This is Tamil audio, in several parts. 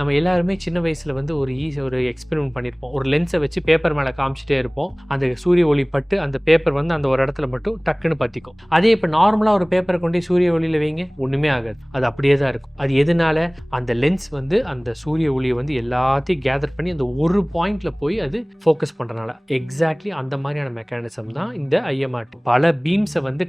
நம்ம எல்லாருமே சின்ன வயசில் வந்து ஒரு ஈஸி ஒரு எக்ஸ்பெரிமெண்ட் பண்ணியிருப்போம் ஒரு லென்ஸை வச்சு பேப்பர் மேலே காமிச்சிட்டே இருப்போம். அந்த சூரிய ஒளி பட்டு அந்த பேப்பர் வந்து அந்த ஒரு இடத்துல மட்டும் டக்குன்னு பற்றிக்கும் அதே இப்போ நார்மலாக ஒரு பேப்பரை கொண்டு சூரிய ஒளியில் வைங்க ஒன்றுமே ஆகாது. அது அப்படியே தான் இருக்கும். அது எதனால? அந்த லென்ஸ் வந்து அந்த சூரிய ஒளியை வந்து எல்லாத்தையும் கேதர் பண்ணி அந்த ஒரு பாயிண்ட்ல போய் அது ஃபோக்கஸ் பண்ணுறனால எக்ஸாக்ட்லி அந்த மாதிரியான மெக்கானிசம் தான் இந்த ஐஎம்ஆர்டி பல பீம்ஸை வந்து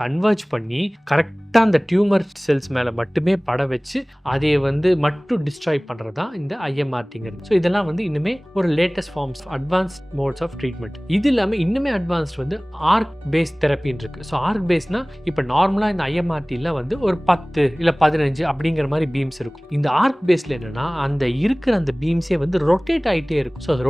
கன்வெர்ஜ் பண்ணி கரெக்டாக அந்த டியூமர் செல்ஸ் மேலே மட்டுமே பட வச்சு அதை வந்து மட்டும் டிஸ்ட்ராய் பண்ணுறது தான் இந்த ஐஎம்ஆர்டிங்கிறது ஸோ இதெல்லாம் வந்து இன்னுமே ஒரு latest forms advanced mods of treatment இது இல்லாமல் இன்னுமே அட்வான்ஸ்ட் வந்து ஆர்க் பேஸ் தெரப்பின்னு இருக்குது ஸோ ஆர்க் பேஸ்னா இப்போ நார்மலாக இந்த ஐஎம்ஆர்டியில் வந்து ஒரு பத்து இல்லை பதினஞ்சு அப்படிங்கிற மாதிரி பீம்ஸ் இருக்கும். இந்த ஆர்க் பேஸில் என்னென்னா அந்த இருக்கிற அந்த பீம்ஸே வந்து ரொட்டேட் ஆகிட்டே இருக்கும். ஸோ அது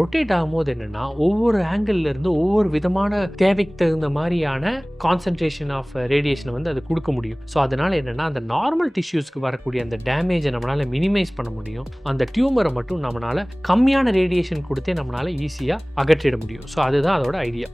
ரொட்டேட் ஆகும்போது என்னென்னா ஒவ்வொரு ஆங்கிள்லேருந்து இருந்து ஒவ்வொரு விதமான தேவைக்கு தகுந்த மாதிரியான கான்சன்ட்ரேஷன் ஆஃப் ரேடியேஷனை வந்து அது கொடுக்க முடியும். ஸோ அதனால் என்னென்னா அந்த நார்மல் டிஷ்யூஸ்க்கு வரக்கூடிய அந்த டேமேஜை நம்மளால் மினிமைஸ் பண்ண முடியும். அந்த டியூமரை மட்டும் நம்மளால் கம்மியான ரேடியேஷன் கொடுத்தே நம்மளால் ஈஸியாக அகற்றிட முடியும். ஸோ அதுதான் அதோட ஐடியா